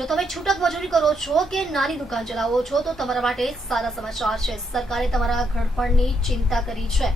જો તમે છૂટક મજૂરી કરો છો કે નાની દુકાન ચલાવો છો, તો તમારા માટે સારા સમાચાર છે. સરકારે તમારા ઘડપણની ચિંતા કરી છે.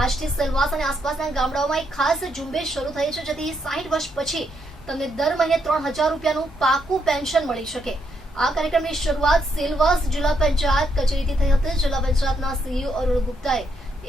આજથી સેલવાસ અને આસપાસના ગામડાઓમાં એક ખાસ ઝુંબેશ શરૂ થઈ છે, જેથી સાહીઠ વર્ષ પછી તમને દર મહિને ત્રણ રૂપિયાનું પાકું પેન્શન મળી શકે. આ કાર્યક્રમની શરૂઆત સેલવાસ જિલ્લા પંચાયત કચેરીથી થઈ હતી. જિલ્લા પંચાયતના સીઈઓ અરુણ ગુપ્તાએ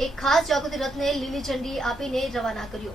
એક ખાસ જાગૃતિ રથને લીલી ઝંડી આપીને રવાના કર્યો.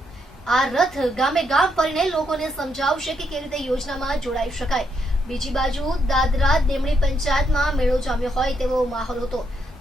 આ રથ ગામે ગામ ફરીને લોકોને સમજાવશે કે કેવી રીતે યોજનામાં જોડાઈ શકાય. બીજી બાજુ દાદરા દેમણી પંચાયતમાં મેળો જામ્યો હોય તેવો માહોલ હતો.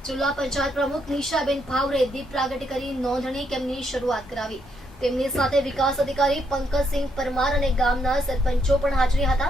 જિલ્લા પંચાયત પ્રમુખ નિશાબેન ભાવરે દીપ પ્રાગટ્ય કરી નોંધણી કેમ્પની શરૂઆત કરાવી. તેમની સાથે વિકાસ અધિકારી પંકજસિંહ પરમાર અને ગામના સરપંચો પણ હાજરી હતા.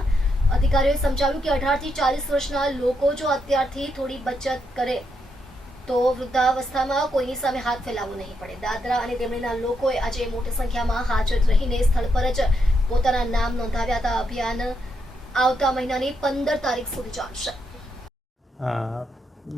અધિકારીઓએ સમજાવ્યું કે અઢારથી ચાલીસ વર્ષના લોકો જો અત્યારથી થોડી બચત કરે, તો વૃદ્ધાવસ્થામાં કોઈની સામે હાથ ફેલાવવો નહીં પડે. દાદરા અને તેમના લોકોએ આજે મોટી સંખ્યામાં હાજર રહીને સ્થળ પર જ પોતાના નામ નોંધાવ્યા હતા. અભિયાન આવતા મહિનાની પંદર તારીખ સુધી ચાલશે आ,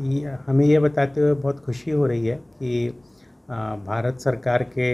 ये- हमें ये बताते हुए बहुत खुशी हो रही है कि आ, भारत सरकार के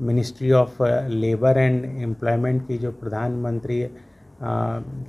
ministry of labour and employment की जो प्रधानमंत्री आ,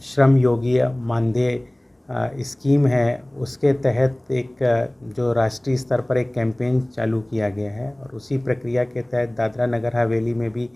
श्रम योगी मानदेय आ, स्कीम है उसके तहत एक आ, जो राष्ट्रीय स्तर पर एक कैंपेन चालू किया गया है और उसी प्रक्रिया के तहत दादरा नगर हवेली में भी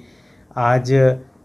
आज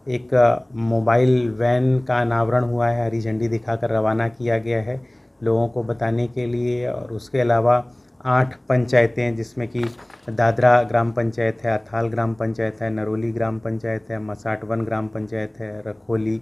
एक मोबाइल वैन का अनावरण हुआ है, हरी झंडी दिखाकर रवाना किया गया है लोगों को बताने के लिए और उसके अलावा आठ पंचायतें जिसमें कि दादरा ग्राम पंचायत है, अथाल ग्राम पंचायत है, नरोली ग्राम पंचायत है, मसाटवन ग्राम पंचायत है, रखोली,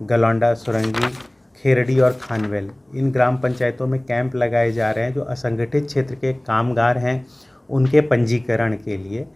गलौंडा, सुरंगी, खेरड़ी और खानवेल। इन ग्राम पंचायतों में कैंप लगाए जा रहे हैं जो असंगठित क्षेत्र के कामगार हैं उनके पंजीकरण के लिए।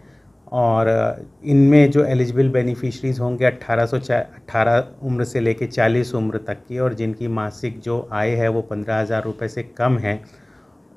और इनमें जो एलिजिबल बेनिफिशरीज होंगे अट्ठारह सौ अट्ठारह उम्र से लेके चालीस उम्र तक की और जिनकी मासिक जो आय है वो पंद्रह हज़ार रुपये से कम है,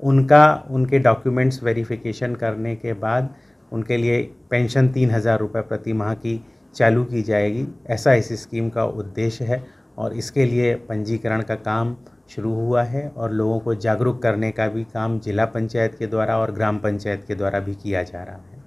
उनका, उनके डॉक्यूमेंट्स वेरिफिकेशन करने के बाद उनके लिए पेंशन तीन हज़ार रुपये प्रति माह की चालू की जाएगी। ऐसा इस स्कीम का उद्देश्य है और इसके लिए पंजीकरण का काम शुरू हुआ है और लोगों को जागरूक करने का भी काम जिला पंचायत के द्वारा और ग्राम पंचायत के द्वारा भी किया जा रहा है।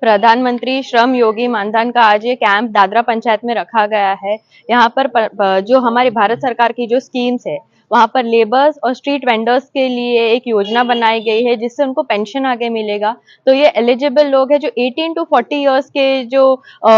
प्रधानमंत्री श्रम योगी मानधन का आज ये कैंप दादरा पंचायत में रखा गया है। यहाँ पर प- प- जो हमारी भारत सरकार की जो स्कीम्स है वहाँ पर लेबर्स और स्ट्रीट वेंडर्स के लिए एक योजना बनाई गई है जिससे उनको पेंशन आगे मिलेगा। तो ये एलिजिबल लोग हैं जो 18 टू 40 इयर्स के जो अ,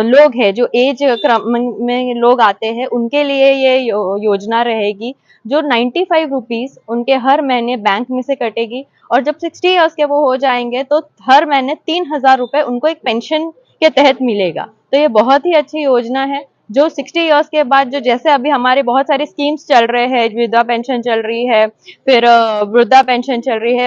लोग हैं जो एज क्रम में लोग आते हैं उनके लिए ये यो, योजना रहेगी जो 95 फाइव रुपीज़ उनके हर महीने बैंक में से कटेगी। और जब 60 इयर्स के वो हो जाएँगे तो हर महीने तीन हज़ार उनको एक पेंशन के तहत मिलेगा। तो ये बहुत ही अच्छी योजना है। जो 60 इयर्स के बाद जो जैसे अभी हमारे बहुत सारे स्कीम्स चल रहे हैं विधवा पेंशन चल रही है, फिर वृद्धा पेंशन चल रही है,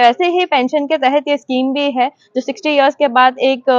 ऐसे ही पेंशन के तहत ये स्कीम भी है, जो 60 इयर्स के बाद एक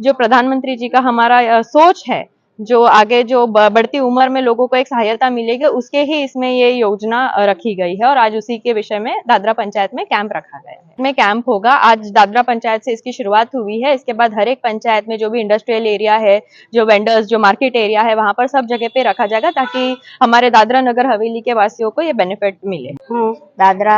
जो प्रधानमंत्री जी का हमारा सोच है जो आगे जो ब- बढ़ती उम्र में लोगों को एक सहायता मिलेगी उसके ही इसमें ये योजना अ, रखी गई है और आज उसी के विषय में दादरा पंचायत में कैंप रखा गया है में कैंप होगा आज दादरा पंचायत से इसकी शुरुआत हुई है इसके बाद हर एक पंचायत में जो भी इंडस्ट्रियल एरिया है जो वेंडर्स जो मार्केट एरिया है वहां पर सब जगह पे रखा जाएगा ताकि हमारे दादरा नगर हवेली के वासियों को ये बेनिफिट मिले હું દાદરા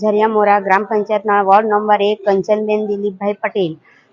ઝરિયામોરા ગ્રામ પંચાયતના વોર્ડ નંબર એક કંચનબેન દિલીપભાઈ પટેલ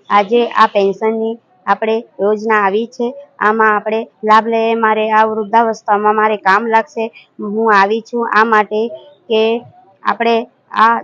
આજે આ પેન્શનની આપણે યોજના આવી છે. આમાં આપણે લાભ લઈએ. મારે આ વૃદ્ધાવસ્થામાં મારે કામ લાગશે. હું આવી છું. આ માટે કે આપણે આ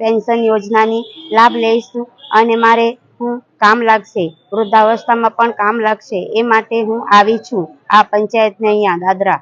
પેન્શન યોજનાની લાભ લઈશું અને મારે હું કામ લાગશે. વૃદ્ધાવસ્થામાં પણ કામ લાગશે. એ માટે હું આવી છું. આ પંચાયતને અહીંયા દાદરા.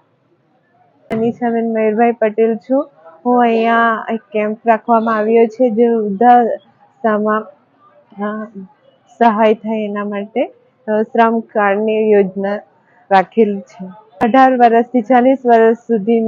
અનિશાબેન મયુરભાઈ પટેલ છું. હું અહીંયા એક કેમ્પ રાખવામાં આવ્યો છે જે વૃદ્ધાવસ્થામાં સહાય થાય એના માટે શ્રમ કાર્ડની યોજના રાખેલી છે. અઢાર વર્ષથી ચાલીસ વર્ષ સુધી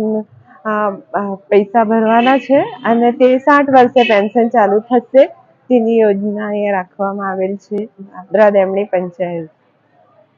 પૈસા ભરવાના છે અને તે સાઠ વર્ષે પેન્શન ચાલુ થશે. તેની યોજના અહીંયા રાખવામાં આવેલ છે. દાદરા દેમણી પંચાયત.